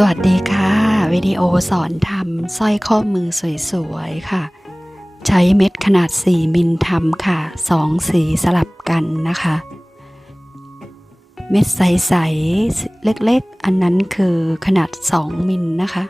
สวัสดีค่ะวิดีโอสอนทำสร้อยข้อมือสวยๆค่ะ ใช้เม็ดขนาด 4 มิลทำค่ะ 2 สีสลับกันนะคะ เม็ดใสๆเล็กๆ อันนั้นคือขนาด 2 มิลนะคะ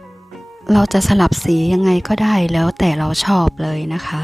เราจะสลับสียังไงก็ได้แล้วแต่เราชอบเลยนะคะ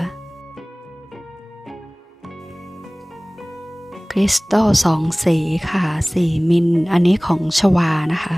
คริสตัลสองสีค่ะ 4 มิลอันนี้ของชวานะคะ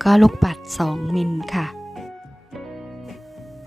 แล้วก็ลูกปัด 2 มิลค่ะ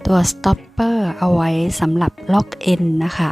ตัวสต็อปเปอร์เอาไว้สำหรับล็อกเอ็นนะคะ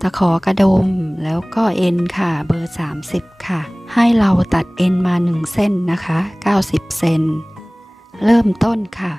ตะขอกระดมแล้วก็เอ็นค่ะเบอร์ 30 ค่ะ ให้เราตัดเอ็นมา 1 เส้นนะคะ 90 เซนเริ่มต้นค่ะ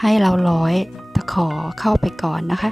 ให้เราร้อยตะขอเข้าไปก่อนนะคะ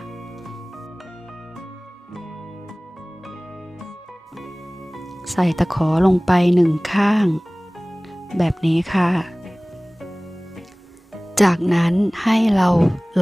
ใส่ตะขอลงไปหนึ่งข้าง แบบนี้ค่ะ จากนั้นให้เรา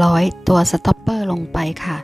ร้อยตัวสต็อปเปอร์ลงไปค่ะ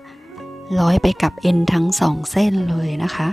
ร้อยไปกับเอ็นทั้งสองเส้นเลยนะคะ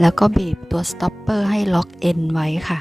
แล้วก็บีบตัวสต็อปเปอร์ให้ล็อกเอ็นไว้ค่ะ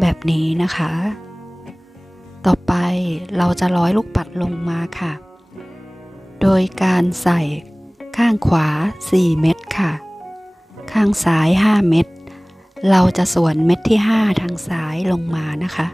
แบบนี้นะคะ ต่อไปเราจะร้อยลูกปัดลงมาค่ะ โดยการใส่ข้างขวา 4 เม็ดค่ะ ข้างซ้าย 5 เม็ด เราจะสวนเม็ดที่ 5 ทางซ้ายลงมานะคะ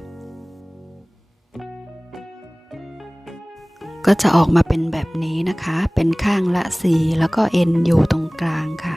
ก็จะออกมาเป็นแบบนี้นะคะ เป็นข้างละ4แล้วก็เอ็นอยู่ตรงกลางค่ะ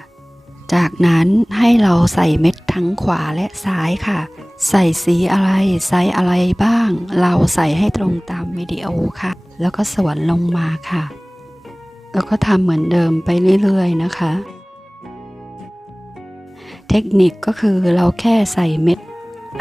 จากนั้นให้เราใส่เม็ดทั้งขวาและซ้ายค่ะ ใส่สีอะไรไซส์อะไรบ้าง เราใส่ให้ตรงตามวิดีโอค่ะ แล้วก็สวนลงมาค่ะ แล้วก็ทำเหมือนเดิมไปเรื่อยๆนะคะ เทคนิคก็คือเราแค่ใส่เม็ด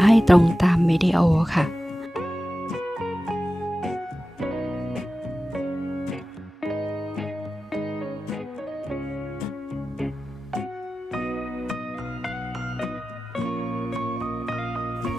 ให้ตรงตามวิดีโอค่ะ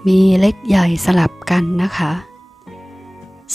มีเล็กใหญ่สลับกันนะคะ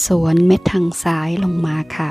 สวนเม็ดทางซ้ายลงมาค่ะ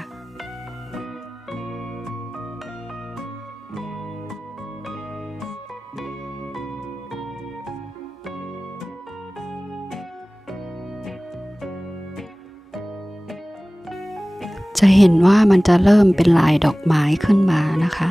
จะเห็นว่ามันจะเริ่มเป็นลายดอกไม้ขึ้นมานะคะ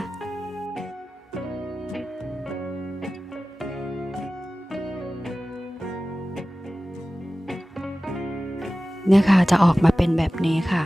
เนี่ยค่ะจะออกมาเป็นแบบนี้ค่ะ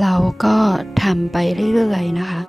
เราก็ทำไปเรื่อยๆนะคะ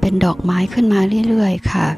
เป็นดอกไม้ขึ้นมาเรื่อยๆค่ะ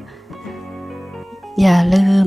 อย่าลืม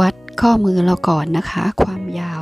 วัดข้อมือเราก่อนนะคะ ความยาว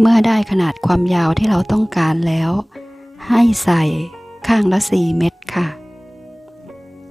เมื่อได้ขนาดความยาวที่เราต้องการแล้ว ให้ใส่ข้างละ 4 เม็ดค่ะ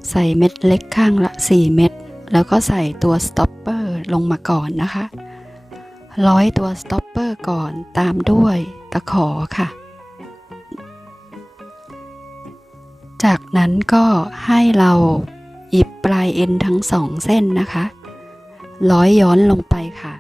ใส่เม็ดเล็กข้างละ 4 เม็ดแล้วก็ใส่ตัวสต็อปเปอร์ลงมาก่อนนะคะร้อยตัวสต็อปเปอร์ก่อนตามด้วยตะขอค่ะ จากนั้นก็ให้เราหยิบปลายเอ็นทั้งสองเส้นนะคะ ร้อยย้อนลงไปค่ะ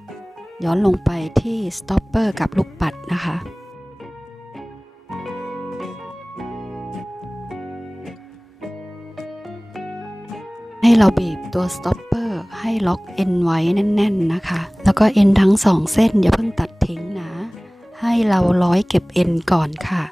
ย้อนลงไปที่สต็อปเปอร์กับลูกปัดนะคะ ให้เราบีบตัวสต็อปเปอร์ให้ล็อกเอ็นไว้แน่น ๆนะคะ แล้วก็เอ็นทั้งสองเส้นอย่าเพิ่งตัดทิ้งนะ ให้เราร้อยเก็บเอ็นก่อนค่ะ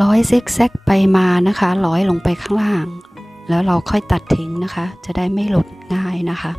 ร้อยซิกแซกไปมานะคะ ร้อยลงไปข้างล่าง แล้วเราค่อยตัดทิ้งนะคะ จะได้ไม่หลุดง่ายนะคะ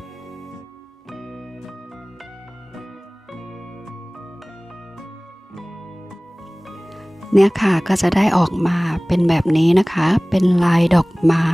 เนี่ยค่ะก็จะได้ออกมาเป็นแบบนี้นะคะ เป็นลายดอกไม้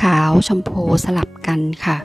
ขาวชมพูสลับกันค่ะ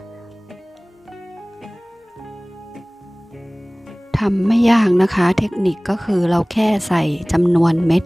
ทำไม่ยากนะคะ เทคนิคก็คือเราแค่ใส่จำนวนเม็ด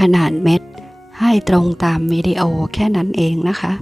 ขนาดเม็ด ให้ตรงตามวิดีโอแค่นั้นเองนะคะ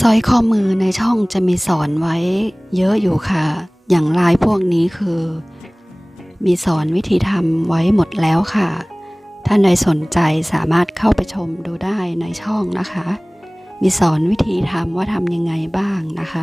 สร้อยข้อมือในช่องจะมีสอนไว้เยอะอยู่ค่ะ อย่างลายพวกนี้คือ มีสอนวิธีทำไว้หมดแล้วค่ะ ท่านใดสนใจสามารถเข้าไปชมดูได้ในช่องนะคะ มีสอนวิธีทำว่าทำยังไงบ้างนะคะ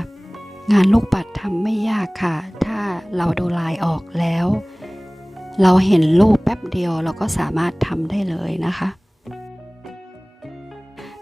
งานลูกปัดทำไม่ยากค่ะ ถ้าเราดูลายออกแล้ว เราเห็นรูปแป๊บเดียวเราก็สามารถทำได้เลยนะคะ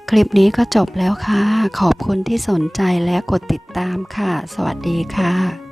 คลิปนี้ก็จบแล้วค่ะ ขอบคุณที่สนใจและกดติดตามค่ะ สวัสดีค่ะ